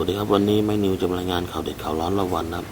วัสดีครับวันนี้ไม่นิวจะมารายงานข่าวเด็ดข่าวร้อนระวันนะครับ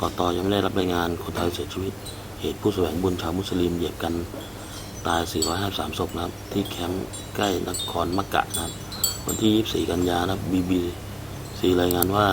กตยังไม่ได้รับรายงานคนไทยเสียชีวิต เหตุผู้แสวงบุญชาวมุสลิมเหยียบกันตาย 453 ศพนะครับ ที่แคมป์ใกล้นครมักกะนะครับ วันที่ 24 กันยานะครับ BBC รายงานว่า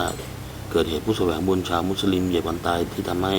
เกิดเหตุผู้แสวงบุญชาวมุสลิมเหยียบกันตายที่ทำให้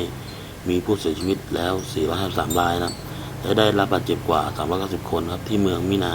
มีผู้เสียชีวิตแล้ว 453 รายนะครับและได้รับบาดเจ็บกว่า 390 คนครับที่เมืองมินา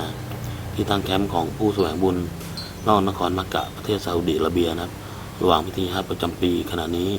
ที่ตั้งแคมป์ของผู้แสวงบุญ นอกนครมักกะประเทศซาอุดิอาระเบียนะครับระหว่างพิธีฮัจประจำปีขณะนี้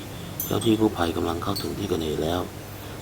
เจ้าที่กู้ภัยกำลังเข้าถึงที่เกิดเหตุแล้ว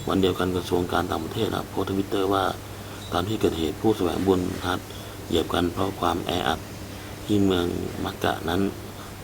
วันเดียวกันกระทรวงการต่างประเทศนะครับโพสต์ทวิตเตอร์ว่าตามที่เกิดเหตุผู้แสวงบุญฮัจเหยียบกันเพราะความแออัดที่เมืองมักกะนั้น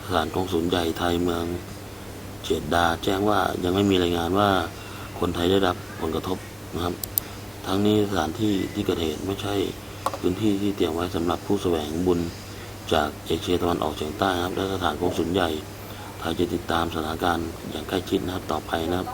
สถานกงสุลใหญ่ไทยเมืองเจดดาแจ้งว่ายังไม่มีรายงานว่าคนไทยได้รับผลกระทบนะครับ ทั้งนี้สถานที่ที่เกิดเหตุไม่ใช่พื้นที่ที่เตรียมไว้สำหรับผู้แสวงบุญ จากเอเชียตะวันออกเฉียงใต้นะครับ และสถานกงสุลใหญ่ไทยจะติดตามสถานการณ์อย่างใกล้ชิดนะครับต่อไปนะครับ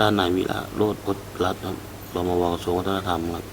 ด้านนายวีระโรธพจน์รัตน์ครับรมวกระทรวงวัฒนธรรมครับ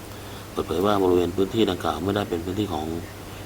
เปิดเผยว่าบริเวณพื้นที่ดังกล่าวไม่ได้เป็นพื้นที่ของ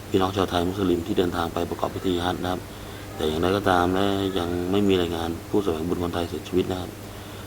พี่น้องชาวไทยมุสลิมที่เดินทางไปประกอบพิธีฮัจญ์นะครับ แต่อย่างไรก็ตามและยังไม่มีรายงานผู้แสวงบุญคนไทยเสียชีวิตนะครับ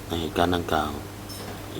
ในเหตุการณ์ดังกล่าว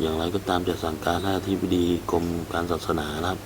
อย่างไรก็ตามจะสั่งการให้อธิบดีกรมการศาสนานะครับ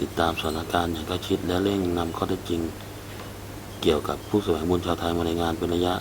ติดตามสถานการณ์อย่างใกล้ชิด และเร่งนำข้อเท็จจริง เกี่ยวกับผู้แสวงบุญชาวไทยมาในงานเป็นระยะ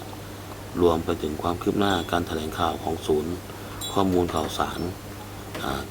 รวมไปถึงความคืบหน้าการแถลงข่าวของศูนย์ ข้อมูลข่าวสาร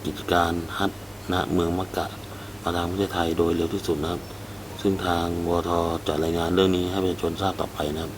กิจการฮัทณเมืองมักกะมาทางประเทศไทยโดยเร็วที่สุดนะครับ ซึ่งทางวทจะรายงานเรื่องนี้ให้ประชาชนทราบต่อไปนะครับ